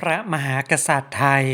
พระมหากษัตริย์ไทย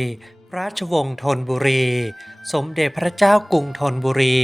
ราชวงศ์ธนบุรี สมเด็จพระเจ้ากรุงธนบุรี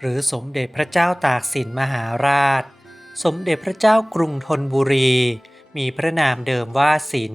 หรือสมเด็จพระเจ้าตากสินมหาราช สมเด็จพระเจ้ากรุงธนบุรี มีพระนามเดิมว่าสิน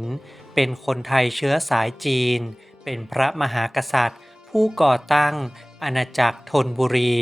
เป็นคนไทยเชื้อสายจีน เป็นพระมหากษัตริย์ ผู้ก่อตั้งอาณาจักรธนบุรี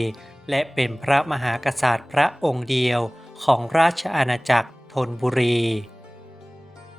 และเป็นพระมหากษัตริย์พระองค์เดียวของราชอาณาจักรธนบุรี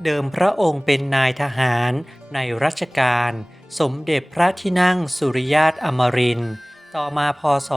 เดิมพระองค์เป็นนายทหารในรัชกาลสมเด็จพระที่นั่งสุริยาตอมรินต์ต่อมาพศ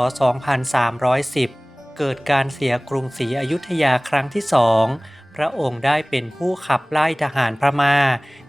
2310 เกิดการเสียกรุงศรีอยุธยาครั้งที่สอง พระองค์ได้เป็นผู้ขับไล่ทหารพม่า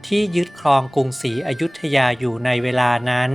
ที่ยึดครองกรุงศรีอยุธยาอยู่ในเวลานั้น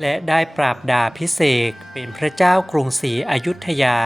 และได้ปราบดาพิเศษเป็นพระเจ้ากรุงศรีอยุธยา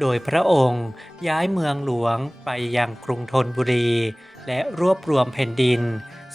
โดยพระองค์ย้ายเมืองหลวงไปยังกรุงธนบุรี และรวบรวมแผ่นดิน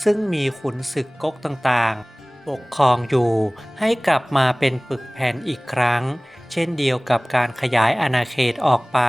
ซึ่งมีขุนศึกก๊กต่างๆ ปกครองอยู่ให้กลับมาเป็นปึกแผ่นอีกครั้ง เช่นเดียวกับการขยายอาณาเขตออกไป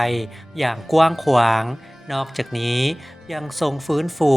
อย่างกว้างขวาง นอกจากนี้ยังทรงฟื้นฟู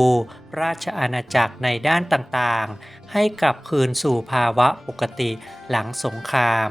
ราชอาณาจักรในด้านต่างๆ ให้กลับคืนสู่ภาวะปกติหลังสงคราม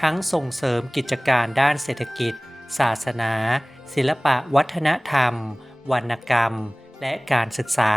ทั้งส่งเสริมกิจการด้านเศรษฐกิจ ศาสนา ศิลปะวัฒนธรรม วรรณกรรม และการศึกษา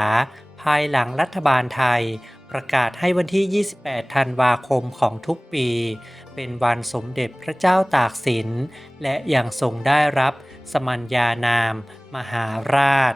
ภายหลังรัฐบาลไทย ประกาศให้วันที่ 28 ธันวาคมของทุกปี เป็นวันสมเด็จพระเจ้าตากสิน และยังทรงได้รับสมัญญานาม มหาราช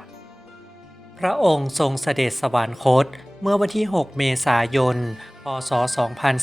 พระองค์ทรงเสด็จสวรรคตเมื่อวันที่ 6 เมษายน พศ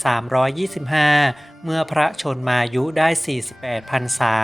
2325 เมื่อพระชนมายุได้ 48พรรษา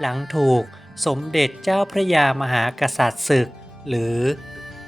หลังถูกสมเด็จเจ้าพระยามหากษัตริย์ศึก หรือ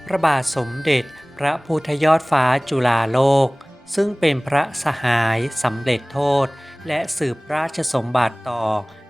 พระบาทสมเด็จพระพุทธยอดฟ้าจุฬาโลก ซึ่งเป็นพระสหายสำเร็จโทษ และสืบราชสมบัติต่อ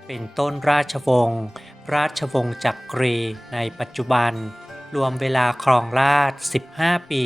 เป็นต้นราชวงศ์ราชวงศ์จักรีในปัจจุบัน รวมเวลาครองราช 15 ปี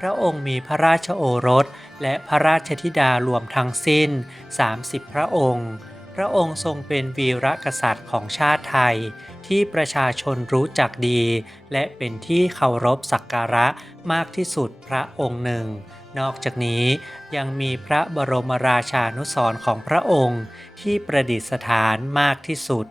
พระองค์มีพระราชโอรส และพระราชธิดารวมทั้งสิ้น 30 พระองค์ พระองค์ทรงเป็นวีรกษัตริย์ของชาติไทย ที่ประชาชนรู้จักดี และเป็นที่เคารพสักการะมากที่สุดพระองค์หนึ่งนอกจากนี้ยังมีพระบรมราชานุสรของพระองค์ที่ประดิษฐานมากที่สุด